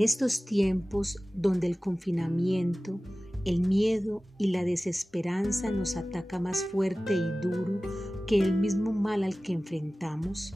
estos tiempos donde el confinamiento, el miedo y la desesperanza nos ataca más fuerte y duro que el mismo mal al que enfrentamos,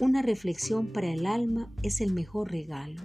una reflexión para el alma es el mejor regalo.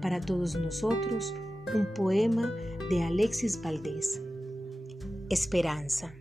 Para todos nosotros, un poema de Alexis Valdés. Esperanza.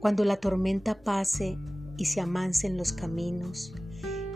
Cuando la tormenta pase y se amancen los caminos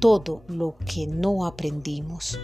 todo lo que no aprendimos.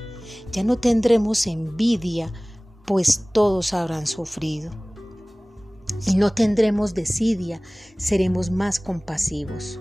Ya no tendremos envidia, pues todos habrán sufrido y no tendremos desidia, seremos más compasivos.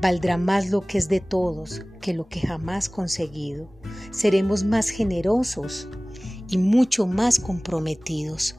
Valdrá más lo que es de todos que lo que jamás conseguido. Seremos más generosos y mucho más comprometidos.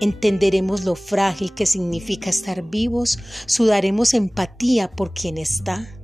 Entenderemos lo frágil que significa estar vivos, sudaremos empatía por quien está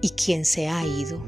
y quien se ha ido.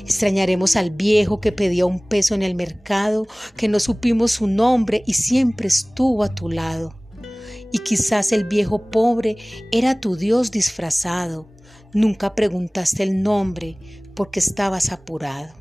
Extrañaremos al viejo que pedía un peso en el mercado, que no supimos su nombre y siempre estuvo a tu lado. Y quizás el viejo pobre era tu Dios disfrazado. Nunca preguntaste el nombre porque estabas apurado.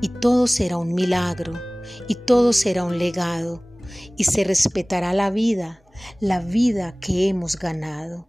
Y todo será un milagro, y todo será un legado, y se respetará la vida, la vida que hemos ganado.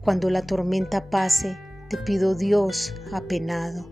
Cuando la tormenta pase, te pido Dios, apenado,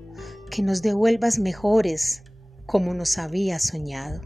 que nos devuelvas mejores como nos había soñado.